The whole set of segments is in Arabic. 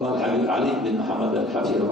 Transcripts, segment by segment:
قال علي بن محمد الحفيظ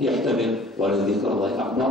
يحتمل ولذكر الله أكبر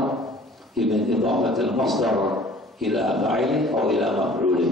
من إضافة المصدر إلى فاعله أو إلى مفعوله.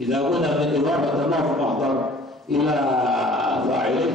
إذا قلنا من إضافة المصدر إلى فاعله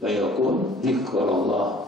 فيكون ذكر الله.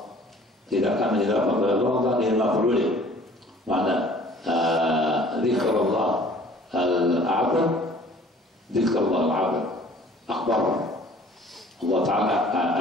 إذا كان إضافة المصدر إلى مفعوله معنى آه ذكر الله العبد ذكر الله العبد أخبر الله تعالى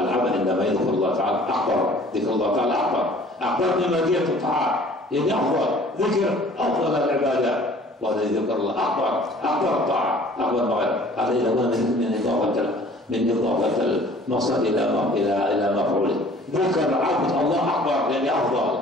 العبد عندما يذكر الله تعالى أخبر ذكر الله تعالى أخبر أخبر بما جئت الطاعات. يعني أفضل ذكر أفضل العبادات وهذا ذكر الله أكبر أكبر الطاعة أكبر ما هذا إذا من من إضافة من إضافة المصدر إلى إلى إلى مفعوله ذكر عبد الله أكبر يعني أفضل.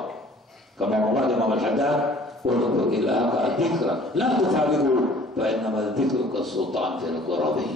كما قال الإمام الحداد ونذكر إلهك ذكرا لا تفارقه فإنما الذكر كالسلطان في القربه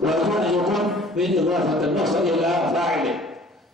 ويكون يكون من إضافة المصدر إلى فاعله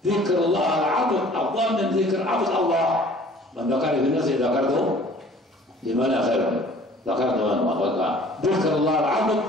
ذكر الله العبد أفضل من ذكر عبد الله من ذكر في الناس ذكرته لمن خير ذكرته من ذكر الله العبد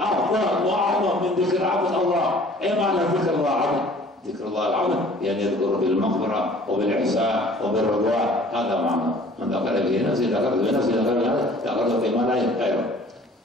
أفضل وأعظم من ذكر عبد الله أي معنى ذكر الله عبد ذكر الله العبد يعني يذكر بالمغفرة وبالإحسان وبالرضوان هذا معنى من ذكر في نفسه ذكر في نفسه ذكر نفسه ذكر في ما لا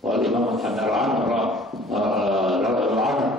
غيره والإمام محمد رعان رعان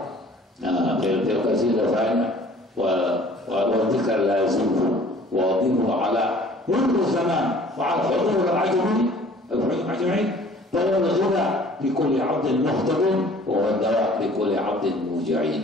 في القصيدة الثانية والذكر لازمه واضمه على كل الزمان وعلى حضور العجمي العجمي فهو الغنى لكل عبد مهتد وهو الدواء لكل عبد موجعين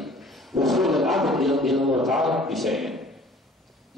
وصول العبد إلى الله تعالى بشيء.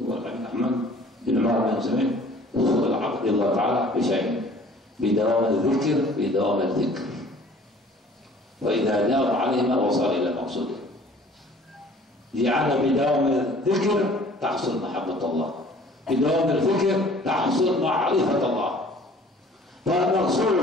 يقول أحمد بن عمر بن سمين وصول العبد إلى الله تعالى بشيء. بدوام الذكر بدوام الذكر. وإذا داوم عليهما وصل إلى مقصوده جعل بدوام الذكر تحصل محبة الله. بدوام الفكر تحصل معرفة الله. فالمقصود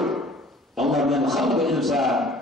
الله من خلق الإنسان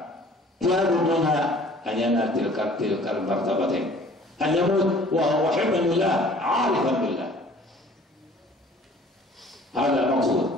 منها أن ينال تلك تلك المرتبتين. أن يموت وهو محبا لله عارفا بالله هذا المقصود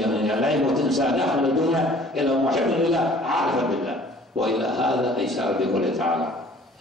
يعني لا يموت انسان داخل الدنيا إلا محب لله عارفا بالله. وإلى هذا أشار بقوله تعالى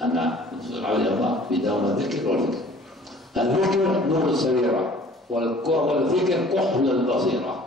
أن العبد الله بدون الذكر والفكر الذكر نور السريره والذكر كحل البصيرة.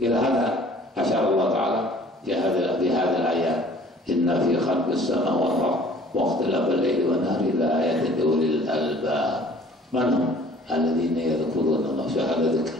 إلى هذا أشار الله تعالى في هذا في هذه الآيات. إن في خلق السماء والارض واختلاف الليل والنهار لايات لاولي الالباب من هم الذين يذكرون الله شهاده ذكر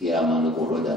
قياما قعودا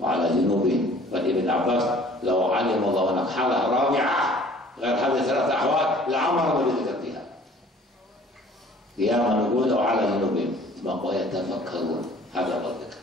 وعلى جنوبهم. ابن عباس لو علم الله انك حاله رابعة غير هذه الثلاث أحوال لعمر بذكر فيها. قياما قعودا وعلى جنوبهم ويتفكرون هذا هو الذكر.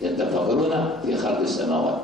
يتفكرون في خلق السماوات.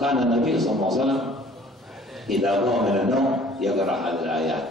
كان النبي صلى الله عليه وسلم إذا قام من النوم يقرأ هذه الآيات.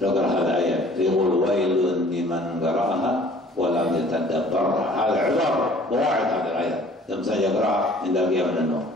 يقرأ هذه الآيات. يقول ويل لمن قرأها ولم يتدبرها. هذا عذر مواعظ هذه الآيات. الإنسان يقرأها عند القيام من النوم.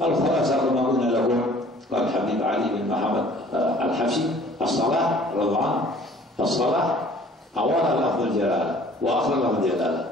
الخلاصة كما قلنا لكم قال الحبيب علي بن محمد آه، الحفشي الصلاة رضوان الصلاة أولا لفظ الجلالة وآخر لفظ الجلالة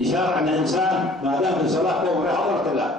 إشارة أن الإنسان ما دام في صلاة فهو في حضرة الله.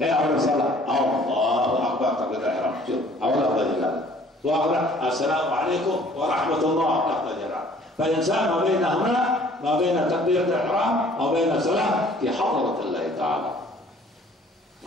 إيه أول صلاة الله أكبر تقبل الإحرام شوف أول لفظ الجلالة وآخر السلام عليكم ورحمة الله لفظ الجلالة فالإنسان ما بينهما ما بين تكبيرة الإحرام وبين الصلاة في حضرة الله تعالى.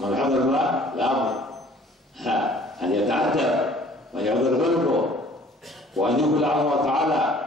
من حضر الله لابد أن يتأدب ويعذر قلبه وأن يقبل على الله تعالى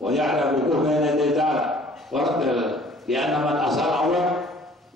ويعرف وقوف بين يدي تعالى. لأن من أسأل الله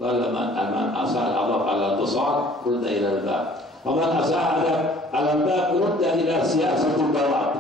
قال من أسأل الله على الاتصال رد إلى الباب. ومن أساء على الباب رد إلى سياسة البواب.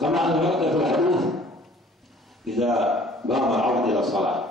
كما أن ورد في الحديث إذا قام العبد إلى الصلاة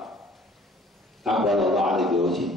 أقبل الله عليه بوجهه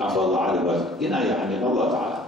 أقبل الله عليه بوجهه. كناية عن الله تعالى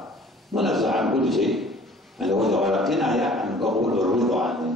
منزه عن كل شيء يعني وجه ولا كناية عن قبول والرضا عنه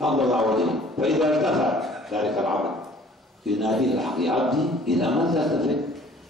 أقبل وجهه. فإذا التفت ذلك العبد ينادي الحق عبدي إلى من تلتفت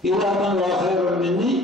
إلى من هو خير مني؟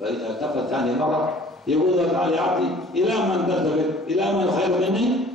فإذا التفت ثاني مرة يقول تعالى عبدي إلى من تلتفت؟ إلى من خير مني؟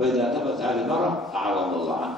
فإذا ثبت هذه المرة أعرض الله عنه.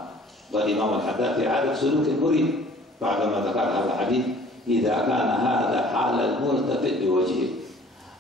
والإمام الحداد في عادة سلوك المريد بعدما ذكر هذا الحديث إذا كان هذا حال الملتفت بوجهه.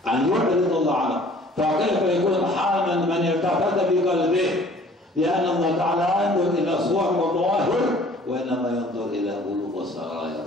أن يعرض الله عنه. فكيف يكون حال من من التفت بقلبه؟ لأن الله تعالى ينظر إلى صور وظواهر وإنما ينظر إلى قلوب وسرائر.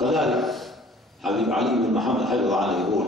كذلك حبيب علي بن محمد حفظ عنه يقول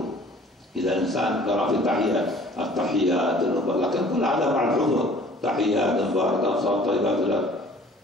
إذا الإنسان قرأ في التحيات التحيات لكن كل هذا مع الحضور تحيات مباركة صلاة طيبات لك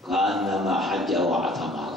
كأنما حج واعتمر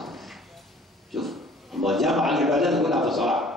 شوف الله جمع العبادات كلها في الصلاة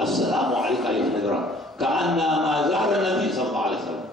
السلام عليك أيها النبي كأنما زار النبي صلى الله عليه وسلم.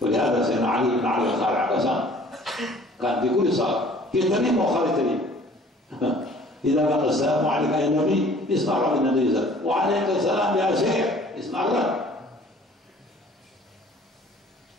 ولهذا سيدنا علي بن علي قال عباسان كان في كل صلاة. في تميم وخارج تميم إذا قال السلام عليك يا نبي اسمع رب النبي صلى وعليك السلام يا شيخ اسمع الرب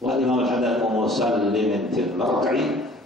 والإمام الحداد ومسلم في المركع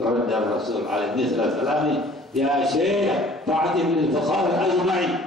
رد الرسول عليه مثل كلامه يا شيخ فاعتب للفخار أجمعين.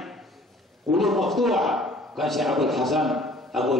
قلوب مفتوحة. كان شيخ أبو الحسن أبو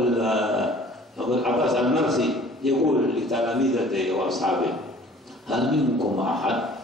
أبو العباس المرسي يقول لتلاميذته وأصحابه هل منكم أحد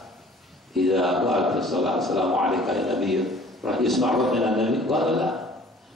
إذا في الصلاة السلام عليك يا نبي. راح يسمع ربنا النبي قال لا.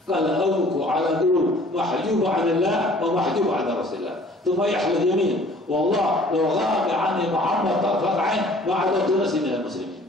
قال أوك على قول محجوب عن الله ومحجوب عن رسول الله. ثم يحلف يمين. والله لو غاب عني محمد طرفة عين ما عدت نفسي من المسلمين.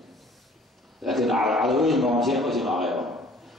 لكن على العلويين ما شيء ماشي مع غيره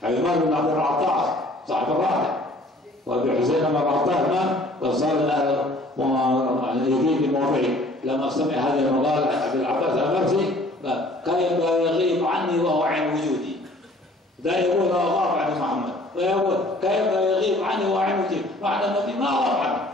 عمر بن عبد العطار صاحب الراتب. وأبي حسين بن العطار من وصار يجيب بموضعي لما سمع هذه المقال ابي العباس المرسي يغيب عني وهو عين وجودي؟ ده يقول هو غاب عن محمد. ويقول كيف يغيب عني وهو عين وجودي؟ معنى النبي ما غاب عنه.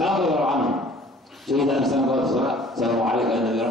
هكذا عنه. شهد الانسان قال السلام عليك يا النبي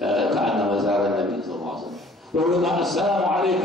كأنما زار النبي صلى الله عليه وسلم. ويقول السلام عليك.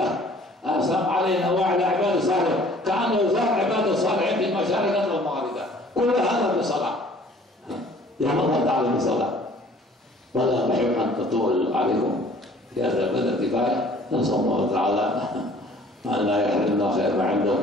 السلام علينا وعلى عباد الصالح كانه زار عباد الصالحين في مشارق والمغارب كل هذا بصلاة. يا الله تعالى بصلاة. ولا بحب أن تطول عليكم في هذا البلد كفايه نسأل الله تعالى أن لا يحرمنا خير ما عنده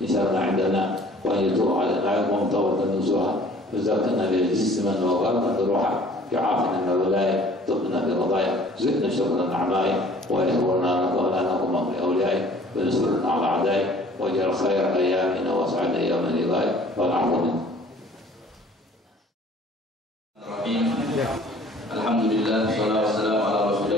يسرنا عندنا وأن يتوب علينا. يوم توبه نصوحا وزكنا بجسما وغرقا بروحا يعافنا من الولاية تبنا برضايا زدنا شكرا نعمائي ويهورنا لنا نقوم من اوليائي ونصرنا على أعدائي واجعل خير أيامنا وأسعد أيام لقائي والعفو منك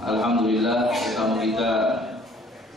Alhamdulillah bersama kita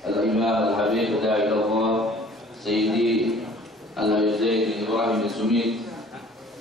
Al-Imam Al-Habib Da'i Allah Sayyidi Al-Zaid Ibrahim bin Sumit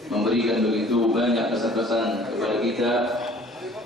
memberikan begitu banyak pesan-pesan kepada kita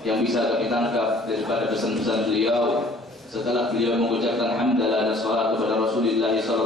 yang bisa kami tangkap daripada pesan-pesan beliau. Setelah beliau mengucapkan hamdalah dan salat kepada Rasulullah saw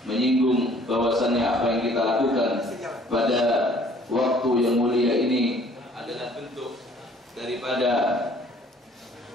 menyinggung bahwasannya apa yang kita lakukan pada waktu yang mulia ini adalah bentuk daripada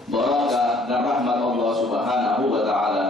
barakah dan rahmat Allah Subhanahu wa taala.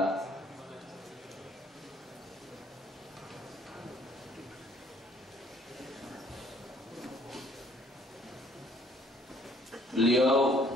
Beliau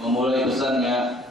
memulai pesannya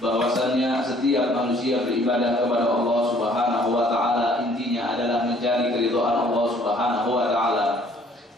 bahwasannya setiap manusia beribadah kepada Allah Subhanahu wa taala intinya adalah mencari keridhaan Allah Subhanahu wa taala.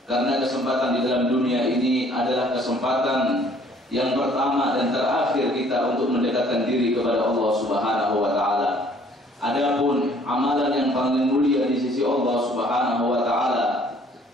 Karena kesempatan di dalam dunia ini adalah kesempatan yang pertama dan terakhir kita untuk mendekatkan diri kepada Allah Subhanahu wa taala. Adapun amalan yang paling mulia di sisi Allah Subhanahu wa taala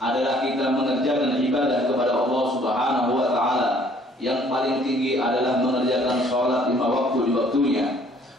adalah kita mengerjakan ibadah kepada Allah Subhanahu wa taala yang paling tinggi adalah mengerjakan sholat lima waktu di waktunya.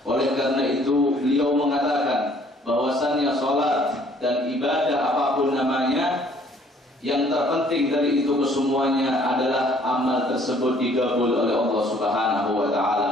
Oleh karena itu beliau mengatakan bahwasannya sholat dan ibadah apa pun namanya yang terpenting dari itu kesemuanya adalah amal tersebut digabul oleh Allah Subhanahu wa taala.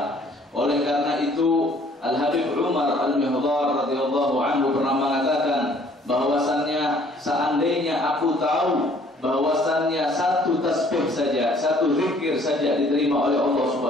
Oleh karena itu Al Habib Umar Al Mihdar radhiyallahu anhu pernah mengatakan bahwasannya seandainya aku tahu bahwasannya satu tasbih saja, satu zikir saja diterima oleh Allah Subhanahu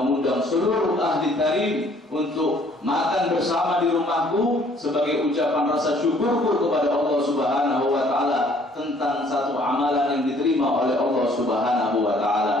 mengundang seluruh ahli tarim untuk makan bersama di rumahku sebagai ucapan rasa syukurku kepada Allah Subhanahu wa taala tentang satu amalan yang diterima oleh Allah Subhanahu wa taala.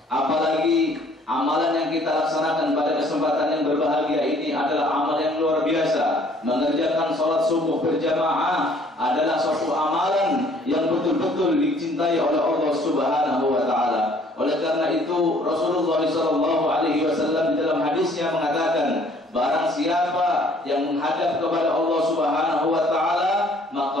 Apalagi amalan yang kita laksanakan pada kesempatan yang berbahagia ini adalah amal yang luar biasa mengerjakan sholat subuh berjamaah adalah suatu amalan yang betul-betul dicintai oleh Allah Subhanahu wa taala. Oleh karena itu Rasulullah sallallahu alaihi wasallam dalam hadisnya mengatakan, barang siapa yang menghadap kepada Allah Subhanahu wa taala, maka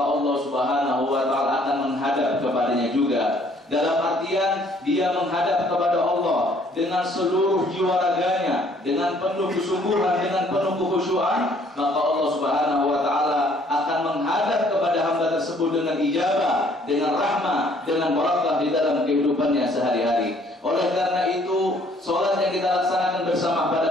Allah Subhanahu wa taala akan menghadap kepadanya juga. Dalam artian dia menghadap kepada Allah dengan seluruh jiwa raganya, dengan penuh kesungguhan, dengan penuh kekhusyuan, maka Allah Subhanahu wa taala akan menghadap kepada hamba tersebut dengan ijabah, dengan rahmah, dengan barakah di dalam kehidupannya sehari-hari. Oleh karena itu, solat yang kita laksanakan bersama pada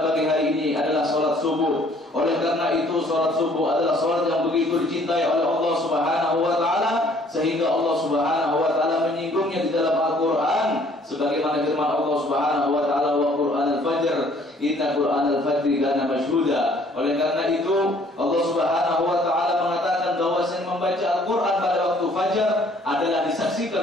pagi hari ini adalah solat subuh. Oleh karena itu, solat subuh adalah solat yang begitu dicintai oleh Allah Subhanahu wa taala sehingga Allah Subhanahu wa taala menyinggungnya di dalam Al-Qur'an sebagaimana firman Allah Subhanahu wa taala wa Qur'an al-fajr inna Qur'an al-fajr kana mashhuda oleh karena itu Allah Subhanahu wa taala mengatakan bahwa membaca Al-Qur'an pada waktu fajar adalah disaksikan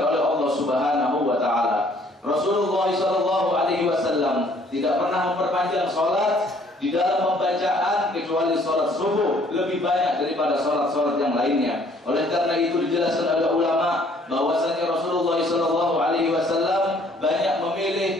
oleh Allah Subhanahu wa taala Rasulullah sallallahu alaihi wasallam tidak pernah memperpanjang salat di dalam pembacaan kecuali sholat subuh lebih banyak daripada sholat-sholat yang lainnya. Oleh karena itu dijelaskan oleh ulama bahwasanya Rasulullah Shallallahu Alaihi Wasallam banyak memilih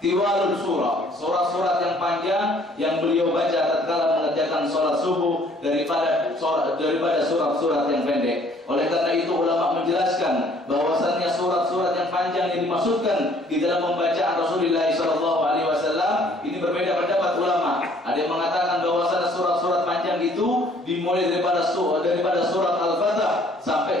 tiwalul surah, surat-surat yang panjang yang beliau baca tatkala mengerjakan sholat subuh daripada daripada surat-surat yang pendek. Oleh karena itu ulama menjelaskan bahwasannya surat-surat yang panjang yang dimaksudkan di dalam pembacaan Rasulullah Shallallahu Alaihi Wasallam ini berbeda pendapat ulama. Ada yang mengatakan bahwasanya surat-surat panjang itu dimulai daripada daripada surat Al-Fatah sampai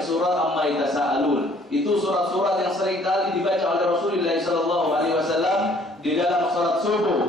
surat Amma Yatasaalun. Itu surat-surat yang sering kali dibaca oleh Rasulullah Shallallahu Alaihi Wasallam di dalam surat subuh.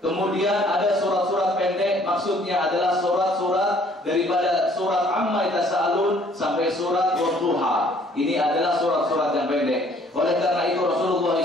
Kemudian ada surat-surat pendek, maksudnya adalah surat-surat daripada surat Amma Yatasaalun sampai surat Wadduha. Ini adalah surat-surat yang pendek. Oleh karena itu Rasulullah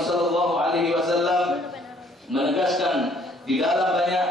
Wasallam menegaskan di dalam banyak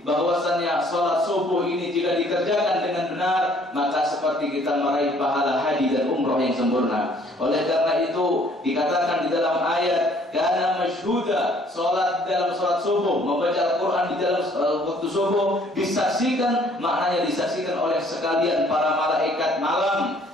bahwasannya sholat subuh ini jika dikerjakan dengan benar maka seperti kita meraih pahala haji dan umroh yang sempurna. Oleh karena itu dikatakan di dalam ayat karena masyhuda sholat dalam sholat subuh membaca Al-Quran di dalam uh, waktu subuh disaksikan maknanya disaksikan oleh sekalian para malaikat malam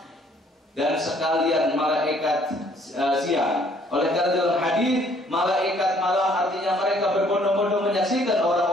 dan sekalian malaikat uh, siang. Oleh karena dalam hadis malaikat malam artinya mereka berbondong-bondong menyaksikan yang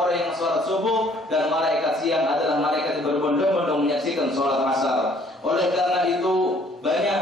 subuh dan malaikat siang adalah malaikat yang berbondong-bondong menyaksikan sholat asar. Oleh karena itu banyak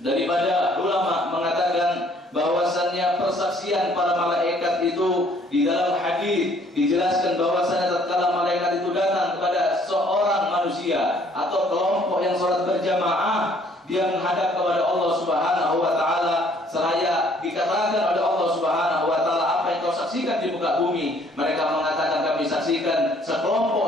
daripada ulama mengatakan bahwasannya persaksian para malaikat itu di dalam hadis dijelaskan bahwasannya tatkala malaikat itu datang kepada seorang manusia atau kelompok yang sholat berjamaah dia menghadap kepada Allah Subhanahu wa taala seraya dikatakan oleh Allah Subhanahu wa taala apa yang kau saksikan di muka bumi mereka mengatakan kami saksikan sekelompok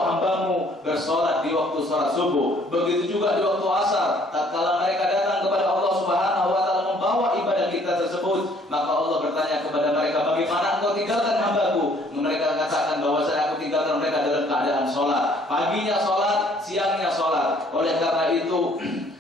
hambamu bersolat di waktu salat subuh. Begitu juga di waktu asar tatkala mereka datang kepada Allah Subhanahu wa taala membawa ibadah kita tersebut maka Allah bertanya kepada mereka bagaimana engkau tinggalkan hambaku? Mereka katakan bahwa saya aku tinggalkan mereka dalam keadaan sholat. Paginya sholat siangnya sholat. Oleh karena itu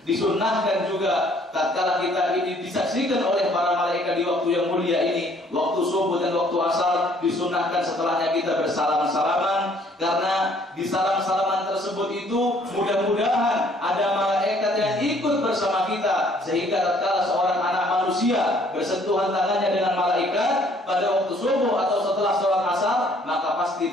disunnahkan juga tatkala kita ini disaksikan oleh para malaikat di waktu yang mulia ini waktu subuh dan waktu asar disunnahkan setelahnya kita bersalam-salaman. Karena di salam-salaman tersebut itu mudah-mudahan ada malaikat yang ikut bersama kita. Sehingga tatkala seorang anak manusia bersentuhan tangannya dengan malaikat pada waktu subuh atau setelah sholat asar maka pasti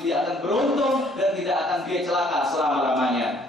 dia akan beruntung dan tidak akan dia celaka selama-lamanya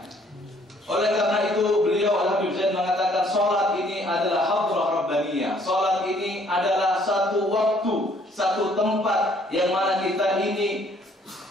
oleh karena itu beliau Al-Habib Zain mengatakan sholat ini adalah hadrah rabbaniyah. Sholat ini adalah satu waktu, satu tempat yang mana kita ini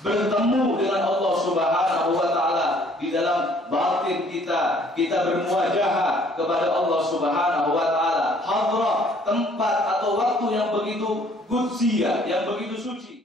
bertemu dengan Allah Subhanahu wa taala di dalam batin kita kita bermuajahah kepada Allah Subhanahu wa taala. Hadrah tempat atau waktu yang begitu kudsiyah yang begitu suci